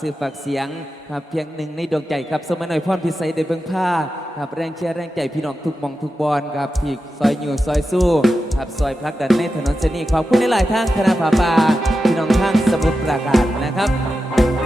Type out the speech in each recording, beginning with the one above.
ซื้อฝากเสียงครับเพียงหนึ่งในดวงใจครับสมัยหน่อยพรพิสัยได้เบิ่งผ้าครับแรงเชียร์แรงใจพี่น้องทุกมองทุกบอลครับพี่ซอยอยู่ซอยสู้ครับซอยพลักดันในถนนเสนีขอบคุณหลายทางคณะผาป่าพี่น้องทางสมุทรปราการนะครับ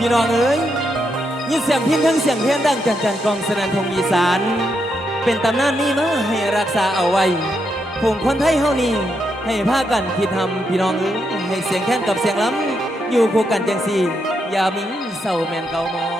พี่น้องเอ้ยยินเสียงพินทั้งเสียงเพี้ยนดังจันจันกองสนันทงอีสาน เป็นตำนานนี้มาให้รักษาเอาไว้ผงคนไทยเฮานี่ให้พากันคิดทำพี่น้องเอ้ยให้เสียงแค้นกับเสียงล้ำอยู่คู่กันจังสี่อย่ามิงเศร้าแมนเก่ามอง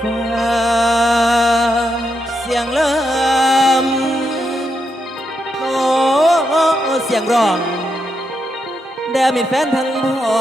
ฟ้าเสียงเริ่มโอ้เสียงร้องแด่มิดแฟนทั้งพอ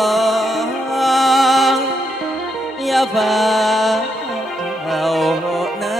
งอย่าฟ้าเอานา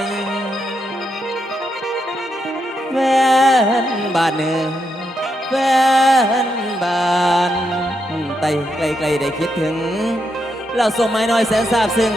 ยแฟนบ้านหนึ่งแฟนบานไต่ไกลๆได้คิดถึง เราส่งไม้น้อยแสนซาบซึ่ง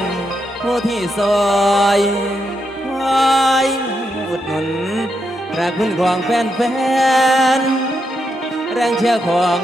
ผู้ที่ซอยคอยอุดหนุนพระคุณของแฟนแฟนแรงเชียร์ของ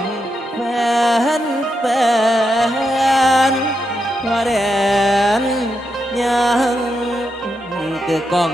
แฟนแฟนๆพอแดนยังเกิดกอง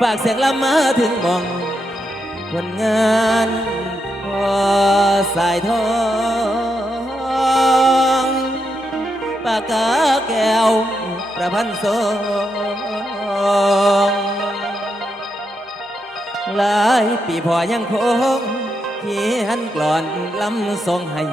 ฝากเสียงลำมาถึงมองผลงานพอสายทองากาแก้วประพันธ์สองหลายปีพอยังคงเขียนกลอนลำทรงให้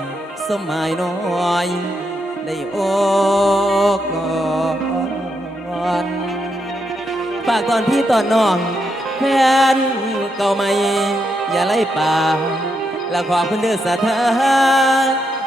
สมัยน้อย ได้โอกอนฝากตอนพี่ตอนน้องแฟนเก่าใหม่อย่าไล่ป่าและขอบคุณเดือสถา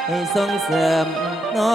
ให้ส่งเสริม น้อ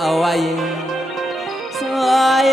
เอาไว้สวย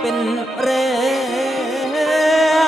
เป็นแร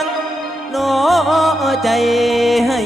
งน้อใจให้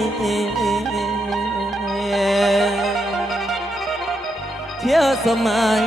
เที่ยวสมัย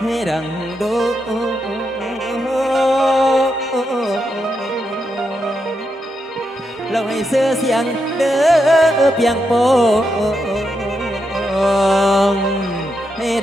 ให้ดังโดเราให้เสื้อเสียงเด้อเพียงโป้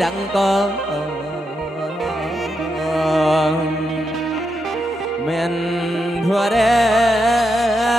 ดังกองแม่นทั่วแด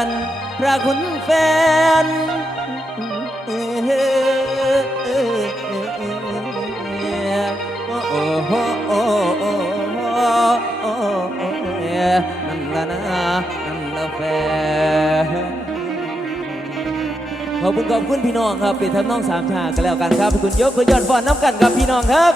นพระคุณแฟน อบคุณขอบคุณพี่น้องครับเป็นทำน้องสามชากันแล้วกันครับคุณยกคุณยอดฟอนน้ำกันครับพี่น้องครับ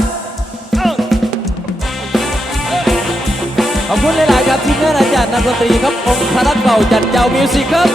ขอบคุณหลายๆครับทีมงานอาจารย์นักดนตรีครับองค์พระเก่าจัดเจ้ามิวสิกครับ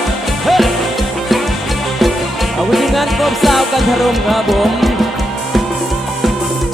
ขอบคุณทีมงานกบสาวกันทรมครับผม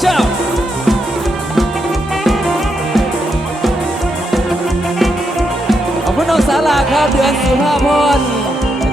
เจ้าขอบคุณน้องสาลาครับเดือนสุภาพร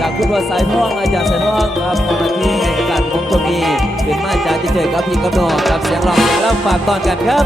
นะครับคุณพ่อสายพ่องอาจารย์สายพ่องครับขอบคุณที่ให้การผมตรงนี้เป็นมาจากที่เจอกับพี่กับน้องกับเสียงร้องแล้วฝากตอนกันครับ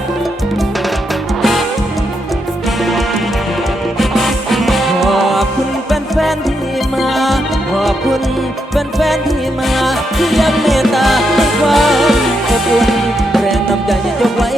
ขอบคุณ ฟนๆที่มา ขอบคุณแฟนๆที่มาที่ยังเมตตาในความอบอุ่นแรงน้ำใจจะยกไว้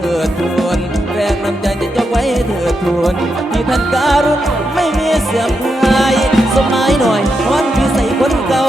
เถิดทวนแรงน้ำใจจะยกไว้เถิดทวนที่ท่านการุณไม่มีเสื่อมคลายสมัยหน่อยวันพี่ใส่คนเก่า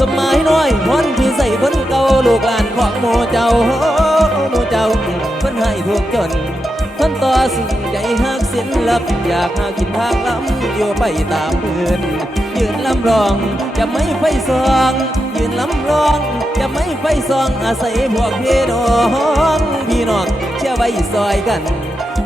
สมัยหน้อยวันพี่ใส่คนเก่าลูกหลานของโมเจ้าโมเจ้าเพิ่นให้ทุกจน ท่านต่อสิ่งใจหักเสียนลับอยากหากินทางลำอยู่ไปตามเพื่อนยืนลำรองจะไม่ไฟซอง ยืนลำรองจะไม่ไฟซองอาศัยพวกพี่น้องพี่น้องเชื่อไว้ซอยกัน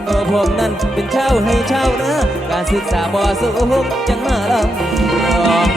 เออผมนั้นเป็นเช่าให้เช่านะ การศึกษาบ่สูงจังมาลำรอง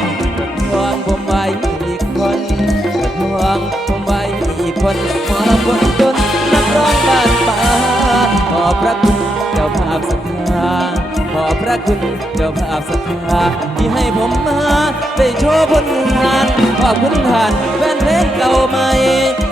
ทวงผมไว้อีกคนทวงผมไว้อีกคนหมอลำคนจน อบพระคุณเจ้าภาพศรัทธาขอบพระคุณเจ้าภาพศรัทธาที่ให้ผมมาได้โชว์ผลงานขอบคุณท่านแฟนเพลงเก่าใหม่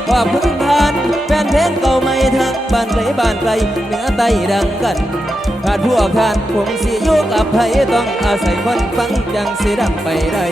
ขอบคุณท่านแฟนเพลงเก่าใหม่ทั้งบ้านไกลบ้านไกลเหนือใต้ดังกันขาดพวกท่านผมสิอยู่กับไผต้องอาศัยคนฟังจังสิดังไปได้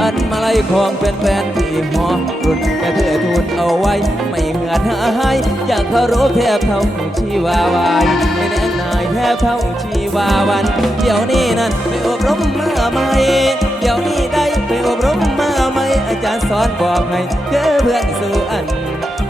อันมาไล่ของเป็นแฟน หอรุ่นแค่เพื่อทูนเอาไว้ ไม่เหือดหายอยากเคารพแทบเท่าชีวาวายไม่แน่นายแทบเท่าชีวาวัน เดี๋ยวนี้นั้นไปอบรมมาใหม่เดี๋ยวนี้ได้ไปอบรมมาใหม่อาจารย์สอนบอกให้เจอเพื่อนสู่อัน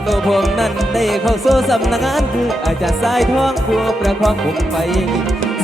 ตัวผมนั้นได้เข้าสู่สำนักงานคืออาจารย์สายทองผู้ประคองผมไป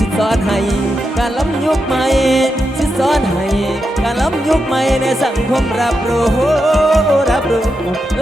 สิสอนให้การล้ำยุคใหม่สิสอนให้การล้ำยุคใหม่ในสังคมรับรู้รับรู้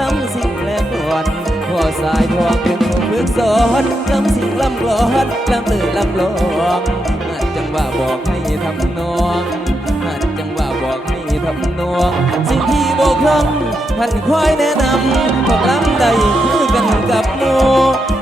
ล้ำสิ่งแลกก่อนพ่อสายทองเป็นผู้ฝึกสอนล้ำสิ่งล้ำกลอนล้ำตื่นล้ำลองจังว่าบอกให้ทำนอง บอกให้ทำนวง สิ่งที่บกพร่องท่านคอยแนะนำผมล้ำได้คือกันกับโม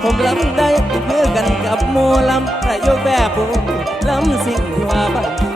ผมล้ำได้คือกันกับโมลำประโยคแบบผมลำสิ่งที่ว่าบ้าน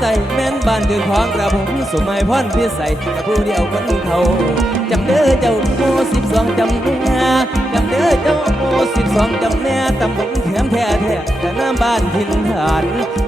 ใจแม่นบ้านคือของกระผมสมัยพรพิสัยแต่ผู้เดียวคนเขาจำเด้อเจ้าโมสิบสองจำแม่จำเด้อเจ้าโมสิบสองจำแม่ตำบลแถมแท้แท้แต่น้ำบ้านถิ่นฐาน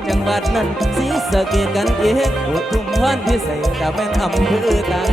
จังหวัดนั้นสีสะเกดกันเอกโอทุ่มพรพิสัยแต่แม่นอำเภอตัง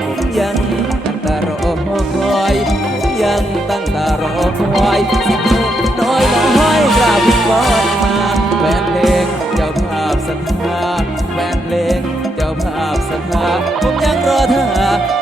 ผมยังตั้งตารอคอย ยังตั้งตารอคอยสิ่งน้อยน้อยกราบวิงวอนมาแฟนเพลงเจ้าภาพศรัทธาแฟนเพลงเจ้าภาพศรัทธาผมยังรอเธอ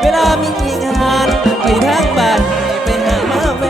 เวลามีงานไปทางบ้านไปหามาแว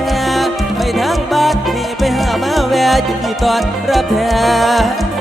ไปทางบ้านนี่ไปหามาแวอยินดีตอนรับแท้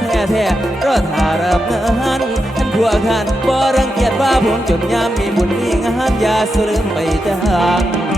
แท้แท้รอท่ารับงานท่านผัวขันบ่รังเกียจว่าผมจนยามมีบุญมีงานอยาสลืมไปจาง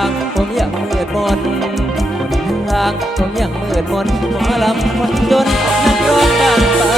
างผมอยากมืดมนหนทางผมอยากมืดมนหมอลำคนจนนักร้องบ้านป่า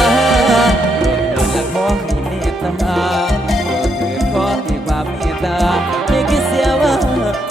โปรดและขอให้เมตตาโปรดเถิดขอให้ความเมตตาไม่คิดเสียว่า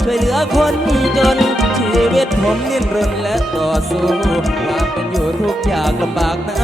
ช่วยเหลือคนจนชีวิตผมนิ่นรนและต่อสู้ความเป็นอยู่ทุกอย่างลำบากนะ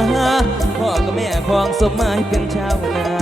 พ่อกับแม่ของสมหมายเป็นชาวนา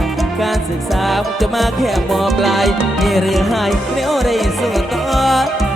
ศึกษาจะมาแค่มอปลายเอหรือให้แนวได้สู้ต่อ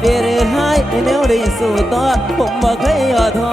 เอหรือให้แนวได้สู้ต่อผมบอกเคยย่อท้อ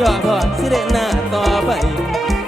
ย่อท้อสิเดหน้าต่อไป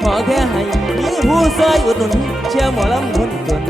ขอแค่ให้มีผู้ซอยอุดหนุนเชื่อหมอลำคนจน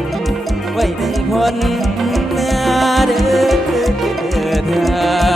ไว้หนึ่งคนนาเด้อเธอ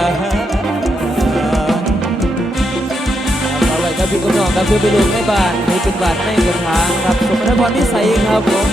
ครับพี่กุน้องครับเพื่อไปดูในบ้านนี่เป็นบ้านในกระถางครับสมณพรพิสัยครับผม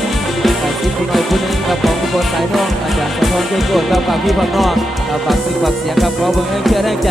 ฝากที่คุณหน่อยคุณหนึงครับของคุณบนสายทองอาจารย์สายทองใจโกรธครับฝากพี่ฝากน้องครับฝากสิ่งฝากเสียงครับขอเบิ่งให้เชื่อแรงใจ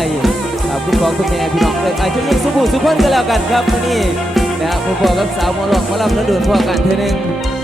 ครับคุณพ่อคุณแม่พี่น้องเลยอาจจะมีสุภุสุขคนกันแล้วกันครับวันนี้นะคุณพ่อกับสาวมอหลวงหมอลำแล้วเดินพ่อกันเท่อนึง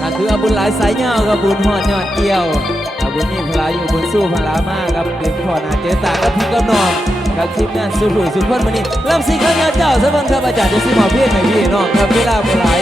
นั่นคืออาบุญหลายสายเงากับบุญหอดยอดเกี่ยวอาบุญนี่พลาอยู่บุญสู้พลามากครับเด็กพ่อนาเจตากับพี่กำนอง ครับทีมงานสุขุยสุขคนวันนี้ลำสิงข้างยาเจ้าสะบันครับอาจารย์จะซื้อหมอเพี้ยนไหมพี่น้องครับเวลาบ่หลาย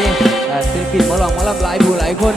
อ่าศิลปินหมอลองหมอลำหลายผู้หลายคน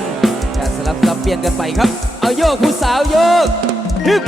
จะสลับสับเปลี่ยนกันไปครับ เอาโยกผู้สาวโยกฮึบ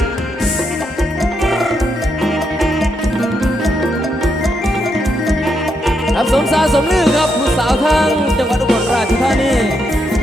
ครับสมสาสมลือครับผู้สาวทางจังหวัดอุบลราชธานี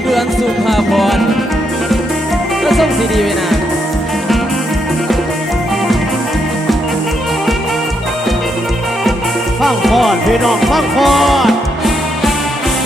เดือนสุภาพรก็ส่งซีดีไว้นะ ฟังพอดพี่น้องฟังพอด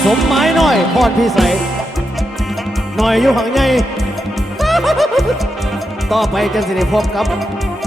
สมหมายหน่อยพอดพี่ใสหน่อยอยู่ห่างไงต่อไปจังสิได้พบกับ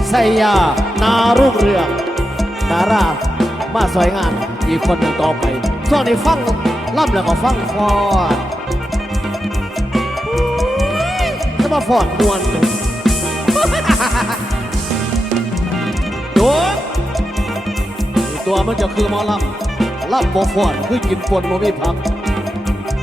ไสยานารุ่งเรืองดารามาสวยงานอีกคนหนึ่งต่อไปส่วนนี้ฟังล่ำแล้วก็ฟังฟอดจะมาฟอดนวลโวมันจะคือหมอลำลำบ่ฟอดคือกินฝนบ่มีพัก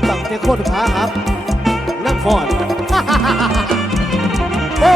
ตั้งแต่คนขาหักนั่งฟอนโอ้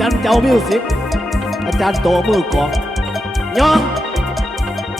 จันเจ้ามิวสิกอาจารย์โตมือกองยอง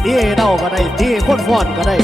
ดีเเดาก็ได้ที่คนฟอดก็ได้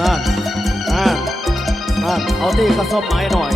นั่น เอาตีกระสอบไม้หน่อย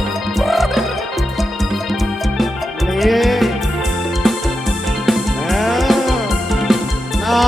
นี่ออน่า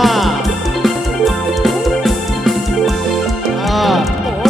อ่าโอ้โห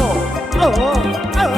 โอ้โหโอ้โห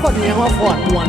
คนนี้ว่าฟอดมวน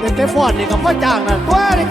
เด็กแต่ฟอดนี่กับพ่อจ้างนั่นตัวนี่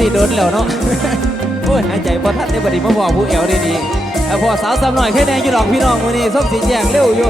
สี่โดนแล้วเนาะโอ้ยหายใจบ่ทันได้บ่ดีมาบอกผู้แอวได้ดีแต่พอสาวซ้ำหน่อยแค่แดงอยู่ดอกพี่น้องมื้อนี้ส้มสีแจงเร็วอยู่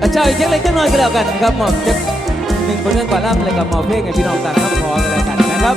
อาเจ้าอีกจังเล็กจังน้อยก็แล้วกันครับหมอบจักหนึ่งผลงานก่อนล่ำเลยกับหมอบเพลงให้พี่น้องต่างรับขอกันแล้วกันนะครับ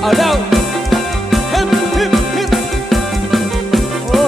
เอาเด้าฮึบฮึบฮึบโอ้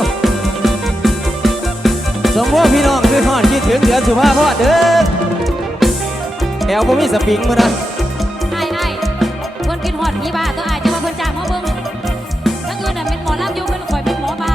สมมติพี่น้องคือทอดคิดถึงเดือนสุภาพอดเด้อ แอลบ่มีสปริงมื้อนะไอ้ไอ้เพิ่นกินหอดพี่บ้าตัวไอ้ายจะมาเพิ่นจ้างมาเบิ่งทั้งอื่นน่ะเป็นหมอลำอยู่เพิ่นข่อยเป็นหมอบ้า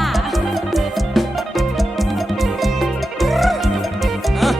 อะ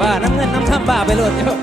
บ้าน้ำเงินน้ำทำบ้าไปโหลดเดียว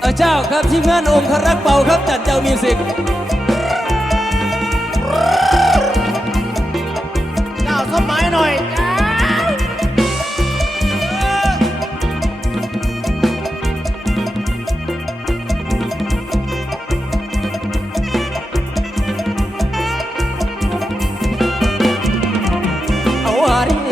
เออเจ้าครับทีมงานองค์ครักษ์เป่าครับจัดเจ้ามิวสิก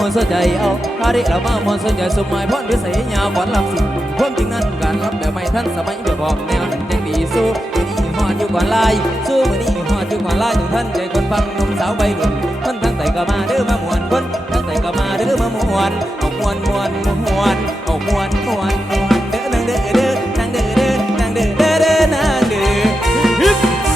มวนสนใจเอาฮาริเราบ้ามวนสนใจสมัยพ่อนพิเศษยาวก่อนลำสิความจริงนั้นการรับแบบไม่ทันสมัยแบบบอกแนวนั้นยังดีสู้มือนี้หอดอยู่ก่อนลายสู้มือนี้หอดอยู่ก่อนลายถึงท่านใจคนฟังหนุ่มสาวใบรุ่มท่านทั้งแต่ก็มาเด้อมามวนคนทั้งแต่ก็มาเด้อมามวนเอามวนมวนมวนเอามวนมวนมวน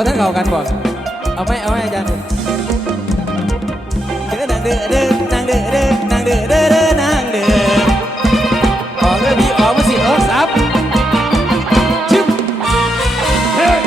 บ่ทั้งเข้ากันบ่เอาไหมเอาไหมอาจารย์เด้อนางเด้อเด้อนางเด้อเด้อนางเด้อเด้อเด้อนางเด้อออกเด้อพี่ออกมาสิเออซับชึบเฮ้ย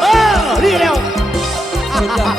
เออนี่เร็วสุดยอด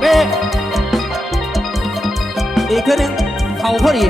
เบ้อีกคือหนึงเข่าพอดี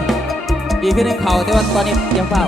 อีกคือหนึงเข่าแต่ว่าตอนนี้ยังเฝ้า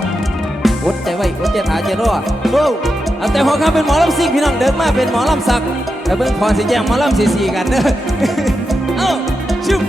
อดใจไว้อดใจถาใจรอโอ้ เอาแต่หัวข้าเป็นหมอลำซิ่งพี่น้องเดินมาเป็นหมอลำสักแต่เบิ่งคอสิแย่งหมอลำสีสีกันเด้อเอ้าชุบ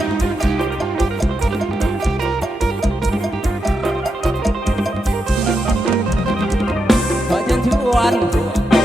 ขอเชิญชวน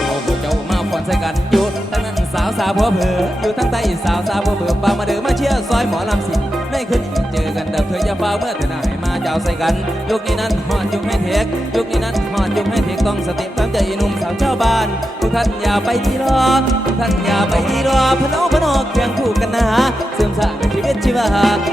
เอาพวกเจ้ามาผ่อนใส่กันอยู่ทั้งนั้นสาวสาวผัวเผืออยู่ทั้งใต้สาวสาวผัวเผือปามาเดินมาเชียร์ซอยหมอลำสิงในคืนนี้เจอกันเดิมเธออย่าฟ้าเมื่อเธอหน้าให้มา เจ้าใส่กันยุคนี้นั้นฮอดยุคให้เทคยุคนี้นั้นฮอดยุคให้เทคต้องสติตั้งใจหนุ่มสาวเจ้าบ้านทุกท่านอย่าไปที่รอทุกท่านอย่าไปที่รอพะโนพะโนเคียงคู่กันนะฮะเสริมสร้างชีวิตชีวา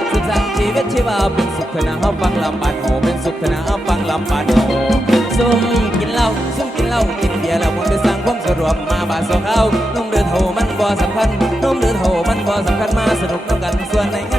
เสริมสร้างชีวิตชีวาเป็นสุขนะเฮาฟังลำบานโหเป็นสุขนะเฮาฟังลำบานโหซุ่มกินเหล้าซุ่มกินเหล้ากินเบียร์แล้วมันไปสร้างความสะดวกมาบาดสองเขานุ่มเดือดโหมันบ่สำคัญนุ่มเดือดโหมันบ่สำคัญมาสนุกน้ำกันส่วนในงาน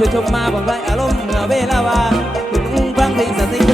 ได้มามวนชมมาบ่ไรอารมณ์เมื่อเวลาว่างคุณฟังเพลงสตริง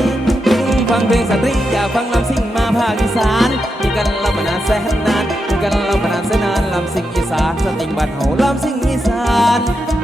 คุณฟังเพลงสตริงอยากฟังลำซิ่งมาภาคอีสานมีกันลำมานานแสนนานมีกันลำมานานแสนนานลำซิ่งอีสานสตริงบ้านเฮาลำซิ่งอีสาน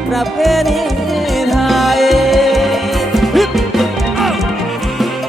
ประเพณีไทย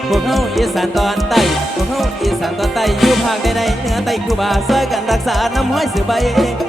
พวกเขาอีสานตอนใต้พวกเขาอีสานตอนใต้อยู่ภาคใดๆเหนือใต้คูบาซอยกันรักษาน้ำห้อยสือใบ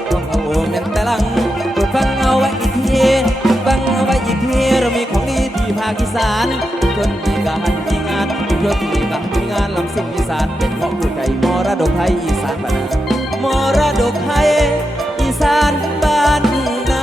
พวกเขาแม่นแต่ลัง ฟังเอาไว้อีกทีฟังเอาไว้อีกทีเรามีของดีที่ภาคอีสานจนมีการมีงานจนมีการมีงานลำสิ่งอีสานเป็นของผู้ใจมรดกไทยอีสานบ้านนามรดกไทยอีสานบ้านนา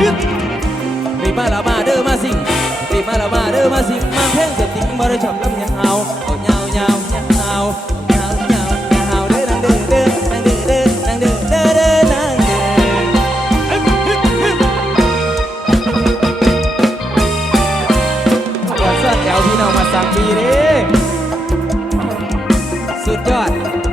รีบมาละมาเด้อมาสิงรีบมาละมาเด้อมาสิงมาเพลงเสียบได้ชอบลำยาวเอายาวยา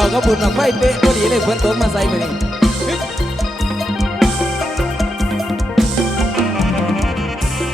เอาเขาก็บุญมาไฟเป๊ะพอดีเลยฝนตกมาใส่มานี่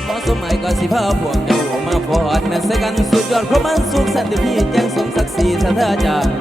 หมอสมัยก็สิพาพวกเจ้ามาพอดแม่นใส่กันสุดยอดเพราะมันสุขสันติพี่จังสมศักดิ์ศรีสัทธาจารย์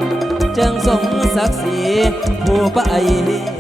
จังสมศักดิ์ศรีผู้ไปจ้า